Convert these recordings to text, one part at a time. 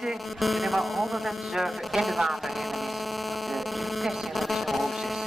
107 in de waterhindernis. De testhindernis nummer 6.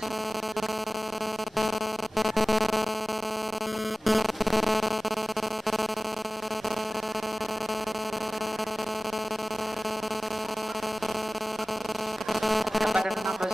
By the number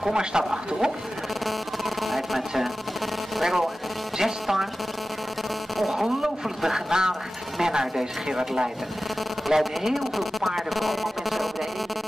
Van Kommer staat achterop. Hij heeft met uh, Regel zes times ongelooflijk begenadigd menner deze Gerard Leiden. Leidt heel veel paarden voor allemaal mensen over de hele.